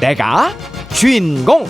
내가 주인공.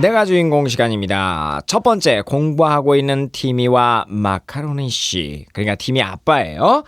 내가 주인공 시간입니다. 첫 번째 공부하고 있는 티미와 마카로니 씨. 그러니까 티미 아빠예요.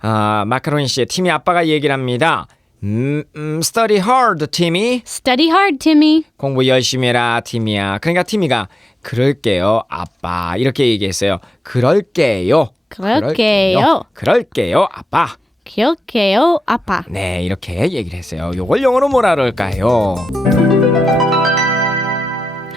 아, 마카로니 씨의 티미 아빠가 얘기를 합니다. 음, 음, study hard, 티미. Study hard, Timmy. 공부 열심히 해라, 티미야. 그러니까 티미가 그럴게요, 아빠. 이렇게 얘기했어요. 그럴게요. 그럴게요. 그럴게요, 아빠. 기억해요, 아빠. 네, 이렇게 얘기를 했어요. 요걸 영어로 뭐라 그럴까요?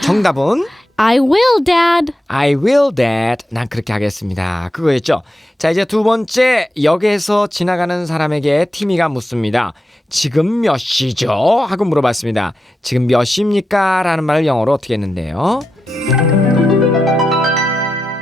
정답은 I will, Dad. I will that. 난 그렇게 하겠습니다. 그거였죠. 자, 이제 두 번째 역에서 지나가는 사람에게 티미가 묻습니다. 지금 몇 시죠? 하고 물어봤습니다. 지금 몇 시입니까? 라는 말을 영어로 어떻게 했는데요?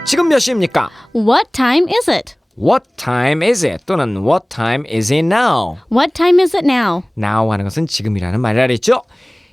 지금 몇 시입니까? What time is it? What time is it? 또는 What time is it now? What time is it now? now 하는 것은 지금이라는 말이라 그랬죠.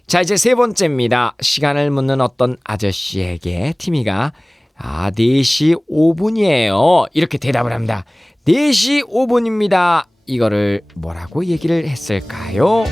자 이제 세 번째입니다. 시간을 묻는 어떤 아저씨에게 티미가 아 4시 5분이에요. 이렇게 대답을 합니다. 4시 5분입니다. 이거를 뭐라고 얘기를 했을까요?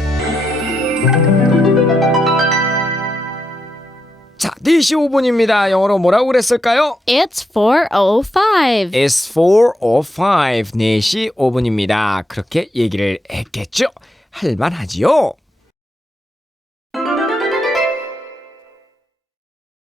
자 4시 5분입니다. 영어로 뭐라고 그랬을까요? It's 4.05. It's 4:05 4시 5분입니다. 그렇게 얘기를 했겠죠. 할만하지요.